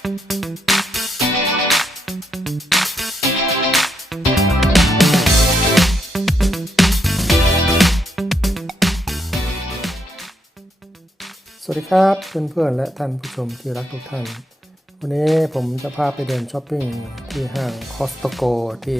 สวัสดีครับเพื่อนๆและท่านผู้ชมที่รักทุกท่าน วันนี้ผมจะพาไปเดินช้อปปิ้งที่ห้างคอสโตโกที่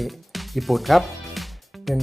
ญี่ปุ่นครับ เป็น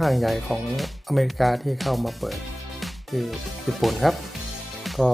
ห้างใหญ่ของอเมริกาที่เข้ามาเปิดที่ญี่ปุ่นครับ ก็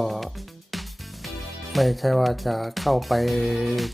ไม่ใช่ว่าจะเข้าไป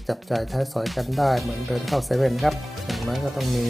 จับจ่ายใช้สอยกันได้ เหมือนเดินเข้าเซเว่นครับอย่างน้อยก็ต้องมี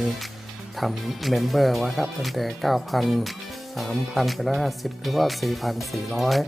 ทำเมมเบอร์ไว้ครับตั้งแต่ 9,000 3,000ไปแล้ว50 หรือว่า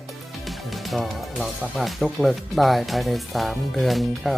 4,400 ก็เราสามารถยกเลิกได้ภายใน 3 เดือนก็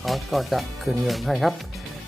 เขาก็จะคืนเงินให้ครับ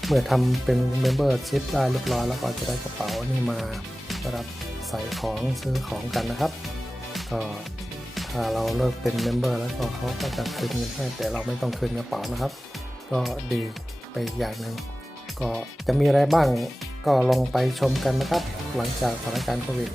เมื่อทำเป็นเมมเบอร์ชิพได้เรียบร้อยแล้วก็จะได้กระเป๋านี่มารับใส่ของซื้อของกันนะครับ ก็ เราเลิกเป็นเมมเบอร์แล้วก็เขาก็จะคืนเงินให้แต่เราไม่ต้องคืนกระเป๋านะครับ ก็ดีไปอย่างหนึ่งก็จะมีอะไรบ้างก็ลองไปชมกันนะครับ หลังจากสถานการณ์โควิด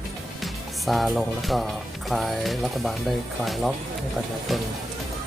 ซาลงแล้วก็คลายรัฐบาลได้คลายล็อกให้ประชาชน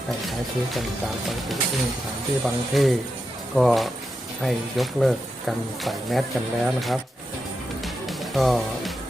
ได้ใช้ชีวิตกันตามปกติซึ่งสถานที่บางที่ก็ให้ยกเลิกกันใส่แมสกันแล้วนะครับ ก็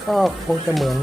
ก็คงจะเหมือน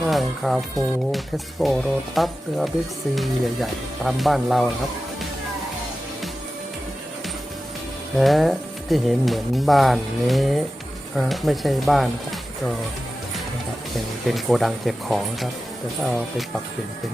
ห้างคาฟูเทสโก้โรตัสหรือบิ๊กซีใหญ่ๆตามบ้านเรานะครับ และที่เห็นเหมือนบ้านนี้อ่าไม่ใช่บ้านครับก็นะครับเป็นเป็นโกดังเก็บของครับ แต่ถ้าเอาไปปรับเปลี่ยนเป็น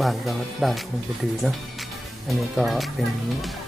บ้านก็ได้คงจะดีเนะอันนี้ก็เป็น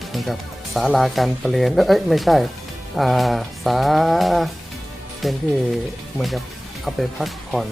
เหมือนกับศาลาการประเรียนเอ้ยไม่ใช่อ่าศาเป็นที่เหมือนกับเอาไปพักผ่อน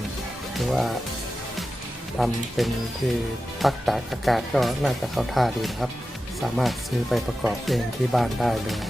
รือว่าทำเป็นที่พักตากอากาศก็น่าจะเข้าท่าดีนะครับ สามารถซื้อไปประกอบเองที่บ้านได้เลย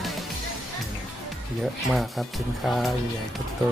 เยอะมากครับสินค้าใหญ่ๆโต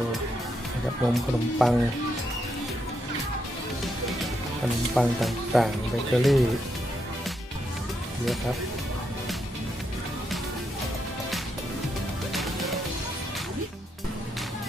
นะครับนมขนมปังขนมปังต่างๆเบเกอรี่เยอะครับ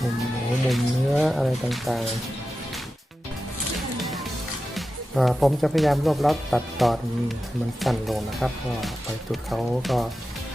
มุมหมูมุมเนื้ออะไรต่างๆ ผมจะพยายามรวบรัดตัดตอนมันสั้นลงนะครับเพราะไปจุดเขาก็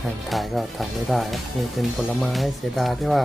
ให้ถ่ายก็ถ่ายไม่ได้ครับนี่เป็นผลไม้เสียดายที่ว่า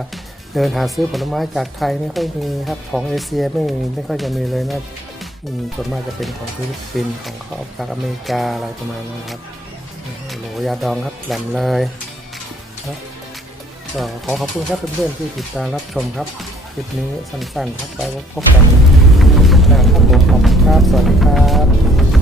เดินหาซื้อผลไม้จากไทยไม่ค่อยมีครับของเอเชียไม่ไม่ค่อยจะมีเลยนะส่วนมากจะเป็นของฟิลิปปินส์ของเขาจากอเมริกาอะไรประมาณนั้นครับโหลยาดองครับแหลมเลยครับก็ขอขอบคุณครับเพื่อนๆที่ติดตามรับชมครับ ลิปนี้สั้นๆครับไปพบกันนะครับผมขอบคุณครับ สวัสดีครับ